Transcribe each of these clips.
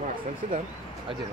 Макс, там сюда. Один.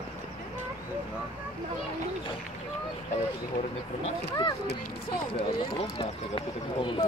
Але тобі говорить не про наших, це загалом наших, а ти так голову.